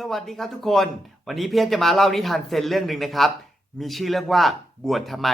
สวัสดีครับทุกคน วันนี้เพียรจะมาเล่านิทานเซนเรื่องหนึ่งนะครับ มีชื่อเรื่องว่าบวชทำไม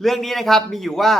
เรื่องนี้นะครับมีอยู่ว่า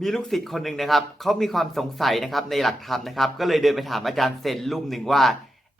มีลูกศิษย์คนหนึ่งนะครับเขามีความสงสัยนะครับในหลักธรรมนะครับ ก็เลยเดินไปถามอาจารย์เซนรูปหนึ่งว่า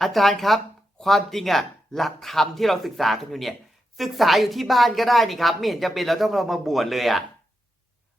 อาจารย์ครับ ความจริงอะหลักธรรมที่เราศึกษากันอยู่เนี่ย ศึกษาอยู่ที่บ้านก็ได้นี่ครับไม่เห็นจะเป็นเราต้องเรามาบวชเลยอะ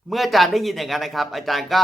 เมื่ออาจารย์ได้ยินอย่างนั้นนะครับ อาจารย์ก็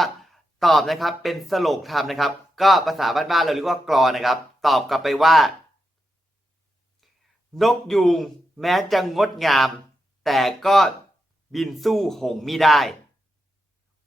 ตอบนะครับเป็นสโลกธรรมนะครับ ก็ภาษาบ้านๆเราเรียกว่ากรอนะครับ ตอบกลับไปว่า นกยูงแม้จะงดงาม แต่ก็บินสู้หงส์มิได้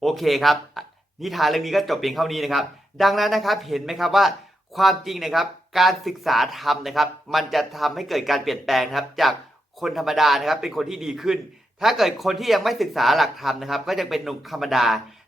โอเคครับ นิทานเรื่องนี้ก็จบเพียงเท่านี้นะครับ ดังนั้นนะครับเห็นไหมครับว่าความจริงนะครับ การศึกษาธรรมนะครับ มันจะทำให้เกิดการเปลี่ยนแปลงครับ จากคนธรรมดานะครับ เป็นคนที่ดีขึ้น ถ้าเกิดคนที่ยังไม่ศึกษาหลักธรรมนะครับ ก็จะเป็นนกธรรมดา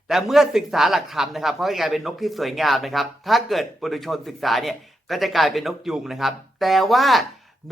แต่เมื่อศึกษาหลักธรรมนะครับเขาจะกลายเป็นนกที่สวยงามนะครับ ถ้าเกิดปุถุชนศึกษาเนี่ยก็จะกลายเป็นนกยูงนะครับ แต่ว่า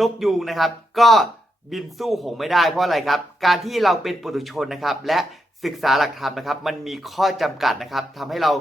นกยูงนะครับ ก็บินสู้หงไม่ได้เพราะอะไรครับ การที่เราเป็นปุถุชนนะครับ และศึกษาหลักธรรมนะครับ มันมีข้อจำกัดนะครับทำให้เรา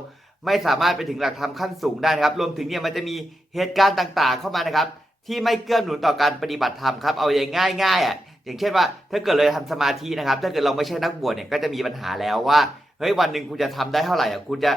ไม่สามารถไปถึงหลักธรรมขั้นสูงได้นะครับ รวมถึงเนี่ยมันจะมีเหตุการณ์ต่างๆ เข้ามานะครับ ที่ไม่เกื้อหนุนต่อการปฏิบัติธรรมครับ เอาอย่างง่ายๆอะอย่างเช่นว่า ถ้าเกิดเราทำสมาธินะครับ ถ้าเกิดเราไม่ใช่นักบวชเนี่ยก็จะมีปัญหาแล้วว่าเฮ้ยวันหนึ่งคุณจะทำได้เท่าไหร่อะคุณจะ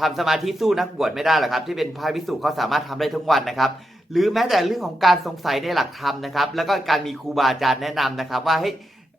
ทำสมาธิสู้นักบวชไม่ได้หรอกครับ ที่เป็นพระภิกษุเขาสามารถทำได้ทุกวันนะครับ หรือแม้แต่เรื่องของการสงสัยในหลักธรรมนะครับ แล้วก็การมีครูบาอาจารย์แนะนำนะครับ ว่าเฮ้ย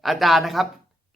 อาจารย์นะครับ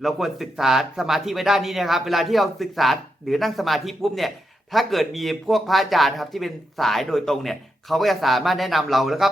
เราควรศึกษาสมาธิไว้ด้านนี้นะครับ เวลาที่เราศึกษาหรือนั่งสมาธิปุ๊บเนี่ยถ้าเกิดมีพวกพระอาจารย์ครับที่เป็นสายโดยตรงเนี่ยเขาก็จะสามารถแนะนำเราแล้วก็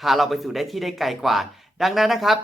พาเราไปสู่ได้ที่ได้ไกลกว่า ดังนั้นนะครับ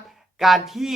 การที่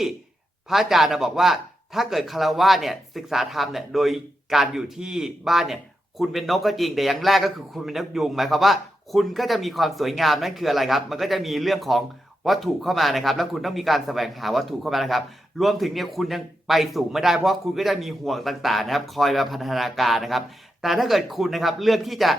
พระอาจารย์บอกว่า ถ้าเกิดคารวะเนี่ยศึกษาธรรมเนี่ยโดยการอยู่ที่บ้านเนี่ยคุณเป็นนกก็จริงแต่อย่างแรกก็คือคุณเป็นนกยุงหมายความว่า คุณก็จะมีความสวยงามนั่นคืออะไรครับ มันก็จะมีเรื่องของวัตถุเข้ามานะครับ แล้วคุณต้องมีการแสวงหาวัตถุเข้ามานะครับ รวมถึงเนี่ยคุณยังไปสูงไม่ได้เพราะคุณก็จะมีห่วงต่างๆ นะครับ คอยมาพัฒนาการนะครับ แต่ถ้าเกิดคุณนะครับเลือกที่จะ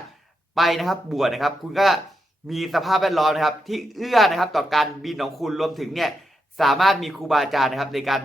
ไปนะครับบวชนะครับ คุณก็มีสภาพแวดล้อมนะครับ ที่เอื้อนะครับต่อการบินของคุณรวมถึงเนี่ยสามารถมีครูบาอาจารย์นะครับ ในการ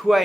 ช่วย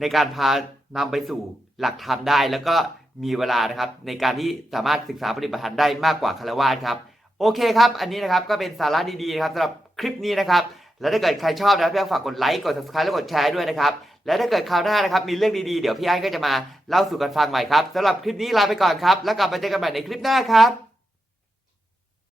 ในการพานำไปสู่หลักธรรมได้แล้วก็ มีเวลานะครับในการที่สามารถศึกษาปฏิบัติธรรมได้มากกว่าคารวะครับโอเคครับ อันนี้นะครับก็เป็นสาระดีๆนะครับสำหรับคลิปนี้นะครับ แล้วถ้าเกิดใครชอบนะครับพี่อันฝากกดไลค์กด subscribe และกดแชร์ด้วยนะครับ และถ้าเกิดคราวหน้านะครับมีเรื่องดีๆ เดี๋ยวพี่อันก็จะมาเล่าสู่กันฟังใหม่ครับสำหรับคลิปนี้ลาไปก่อนครับ แล้วกลับมาเจอกันใหม่ในคลิปหน้าครับ